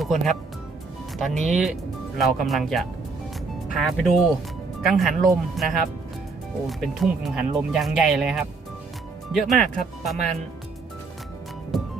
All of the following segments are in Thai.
ทุกคนครับ ตอนนี้เรากำลังจะพาไปดูกังหันลมนะครับโอ้เป็นทุ่งกังหันลมยางใหญ่เลยครับ เยอะมากครับประมาณ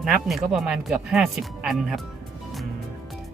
นับเนี่ยก็ประมาณเกือบ 50 อันครับ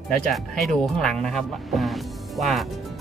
แล้วจะให้ดูข้างหลังนะครับว่าว่า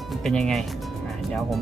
มันเป็นยังไงเดี๋ยวผม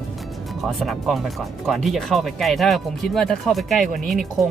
ขอสลับกล้องไปก่อนก่อนที่จะเข้าไปใกล้ ถ้าผมคิดว่าถ้าเข้าไปใกล้กว่านี้นี่คง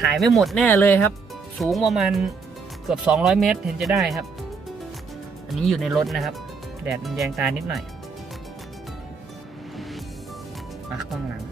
ถ่ายไม่หมดแน่เลยครับ สูงประมาณเกือบ 200 เมตรเห็นจะได้ครับ อันนี้อยู่ในรถนะครับ แดดมันแยงตานิดหน่อยมาข้างหลัง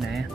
ไหนะ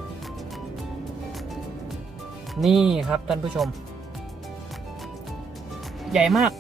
นี่ครับท่านผู้ชม ใหญ่มาก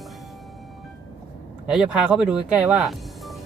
เดี๋ยวจะพาเข้าไปดูใกล้ๆว่า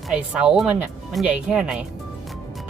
ไอเสามันเนี่ยมันใหญ่แค่ไหน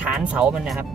ฐานเสามันนะครับ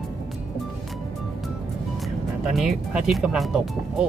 ตอนนี้พระอาทิตย์กำลังตก โอ้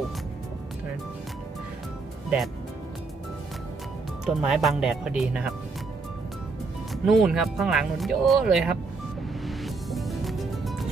แดด ต้นไม้บังแดดพอดีนะครับ นู่นครับข้างหลังนู่นเยอะเลยครับ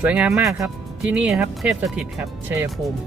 สวยงามมากครับที่นี่ครับ เทพสถิตครับชัยภูมิ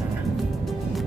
อ่า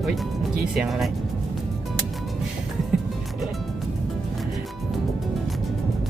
เฮ้ยเมื่อกี้เสียงอะไร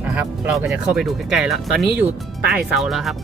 นะครับ เราก็จะเข้าไปดูใกล้ๆแล้ว ตอนนี้อยู่ใต้เสาแล้วครับ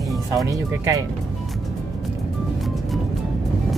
นี่เสานี้อยู่ใกล้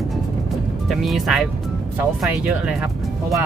ๆ จะมีสาย เสาไฟเยอะเลยครับ เพราะว่า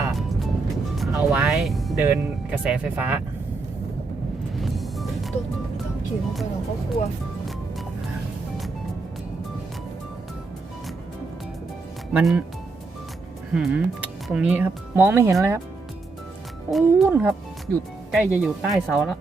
เอาไว้เดินกระแสไฟฟ้า ตัวตุ้ไม่ต้องขี่ลงไปหรอกเขากลัวมันหืมตรงนี้ครับ มองไม่เห็นเลยครับอู้นครับ อยู่ใกล้จะอยู่ใต้เสาแล้ว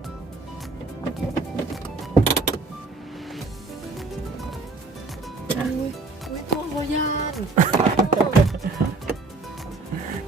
อุ้ยอุ้ยตัวเขายาน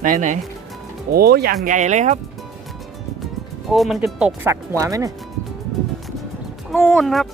ไหนไหนโอ้อย่างใหญ่เลยครับ โอ้มันจะตกสักหัวไหมเนี่ยนู่นครับ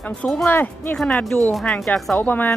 อย่างสูงเลย นี่ขนาดอยู่ห่างจากเสาประมาณ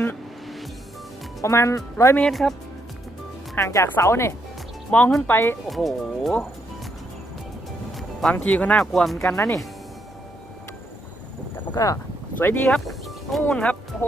ประมาณร้อยเมตรครับ ห่างจากเสาเนี่ยมองขึ้นไป โอ้โห บางทีก็น่ากลัวเหมือนกันนะนี่ แต่มันก็สวยดีครับนู่นครับ โอ้โห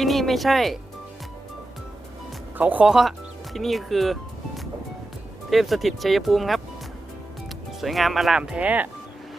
ที่นี่ไม่ใช่ เขาคอที่นี่คือ เทพสถิตชัยภูมิครับ สวยงามอลามแท้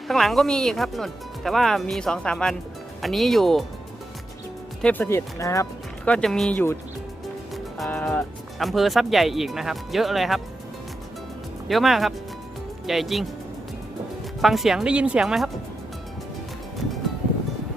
ข้างหลังก็มีอีกครับนุ่น แต่ว่ามีสองสามอัน อันนี้อยู่เทพสถิตนะครับ ก็จะมีอยู่อ่าอำเภอซับใหญ่อีกนะครับ เยอะเลยครับ เยอะมากครับ ใหญ่จริง ฟังเสียงได้ยินเสียงไหมครับ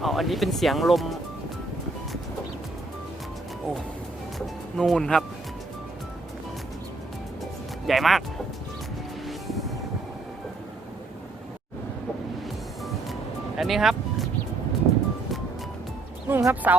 อ๋ออันนี้เป็นเสียงลม โอ้นู่นครับ ใหญ่มาก อันนี้ครับ นู่นครับเสา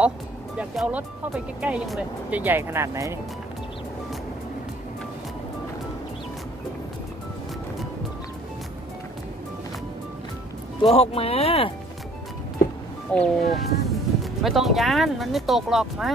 อยากจะเอารถเข้าไปใกล้ๆยังเลย จะใหญ่ขนาดไหนนี่ตัวหกมา โอ้ ไม่ต้องยาน มันไม่ตกหรอกมา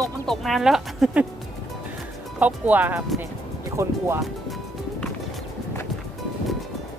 ตกมันตกนานแล้ว เขากลัวครับเนี่ยมีคนกลัว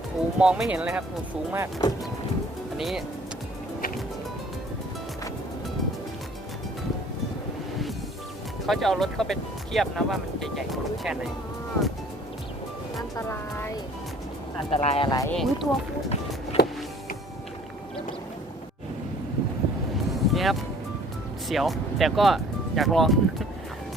โอ้มองไม่เห็นเลยครับโอ้สูงมาก อันนี้ เขาจะเอารถเข้าไปเทียบนะว่ามันจะใหญ่กว่ารถแค่ไหนอันตราย อันตรายอะไรอุ้ยตัวพูดนี่ครับ เสียวแต่ก็ อยากลอง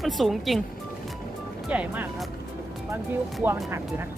มันสูงจริง ใหญ่มากครับ บางทีก็กลัวมันหักอยู่นะ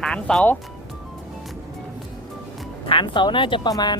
ฐานเสา ฐานเสาน่าจะประมาณ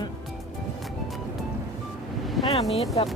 5 เมตรครับ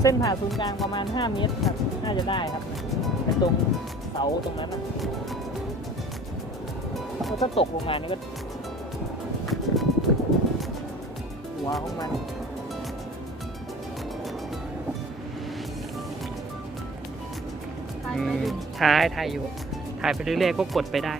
เส้นผ่าศูนย์กลางประมาณ 5 เมตรครับ น่าจะได้ครับ แต่ตรงเสาตรงนั้นนะเพราะถ้าตกลงมานี่ก็ วของมันตายไปดิถ่ายถ่ายอยู่ ถ่ายไปเรื่อยๆก็กดไปได้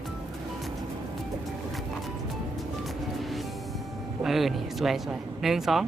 เออ นี่ สวยสวยหนึ่งสอง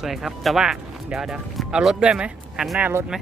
สวยครับ แต่ว่า เดี๋ยวเดี๋ยวเอารถด้วยไหมหันหน้ารถไหม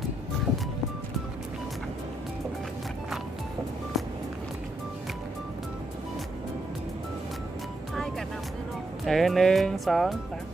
เออหนึ่งสองสาม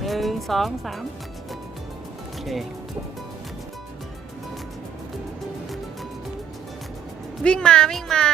หนึ่งสองสามโอเค วิ่งมาวิ่งมา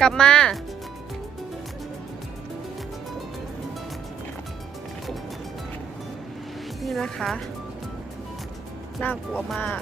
กลับมา นี่นะคะ น่ากลัวมาก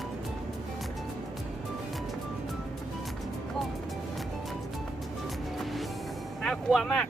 ากลัวมาก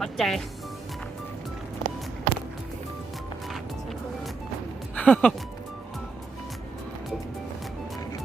วัดใจ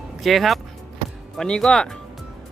โอเคครับ วันนี้ก็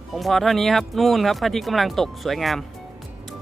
คงพอเท่านี้ครับ นู่นครับพระอาทิตย์กำลังตกสวยงาม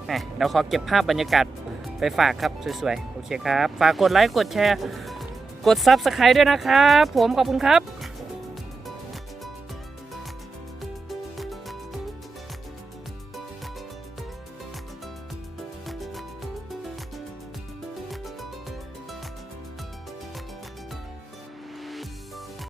แหมเดี๋ยวขอเก็บภาพบรรยากาศไปฝากครับ สวยๆ โอเคครับ ฝากกดไลค์ กดแชร์ กด Subscribe ด้วยนะครับ ผมขอบคุณครับ